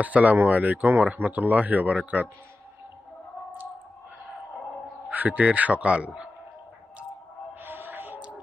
আসসালামু আলাইকুম রহমতুল্লাহ বারকাত শীতের সকাল।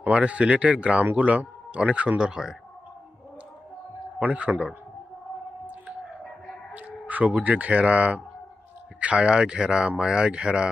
আমাদের সিলেটের গ্রামগুলো অনেক সুন্দর হয়। অনেক সুন্দর। সবুজে ঘেরা, ছায়ায় ঘেরা, মায়ায় ঘেরা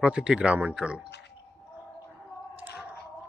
প্রতিটি গ্রাম অঞ্চল।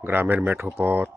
গ্রামের মেঠো পথ।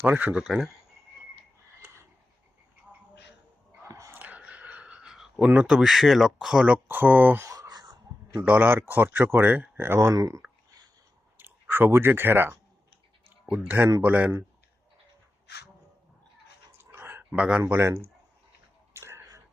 অনেক সুন্দর, তাই না? উন্নত বিশ্বে লক্ষ লক্ষ ডলার খরচ করে এমন সবুজে ঘেরা উদ্যান বলেন, বাগান বলেন,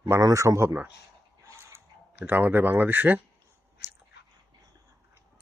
বানানো সম্ভব না। এটা আমাদের বাংলাদেশে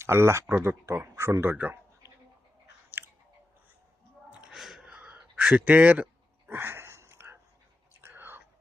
আল্লাহ প্রদত্ত সৌন্দর্য। শীতের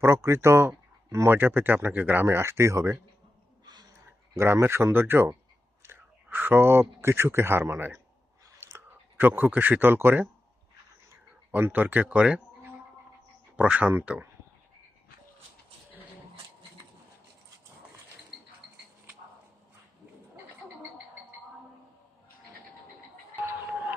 প্রকৃত মজা পেতে আপনাকে গ্রামে আসতেই হবে। গ্রামের সৌন্দর্য সব কিছুকে হার মানায়। চক্ষুকে শীতল করে, অন্তরকে করে, প্রশান্ত।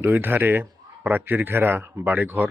দুই ধারে প্রাচীর ঘেরা বাড়িঘর।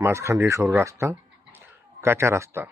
মাঝখান দিয়ে সরু রাস্তা, কাঁচা রাস্তা।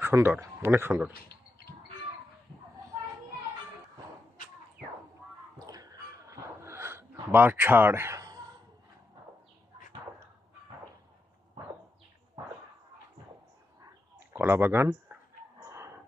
সুন্দর, অনেক সুন্দর। বাঁশ ছাড় কলা বাগান।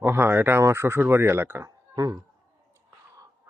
ও হ্যাঁ এটা আমার শ্বশুরবাড়ি এলাকা। হুম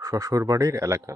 শ্বশুরবাড়ির এলাকা।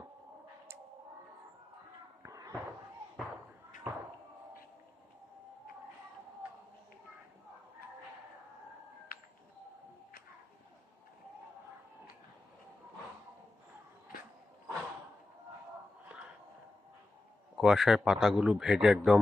কুয়াশায় পাতাগুলো ভেজে একদম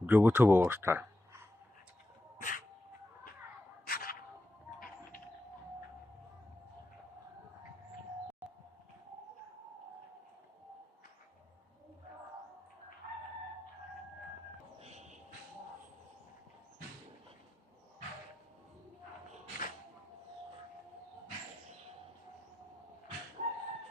জবুথুব অবস্থা।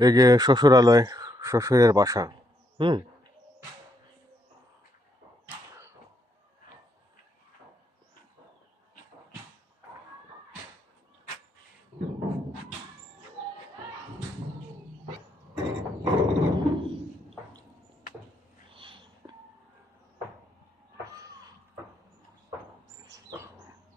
এই যে শ্বশুরালয় শ্বশুরের বাসা হুম?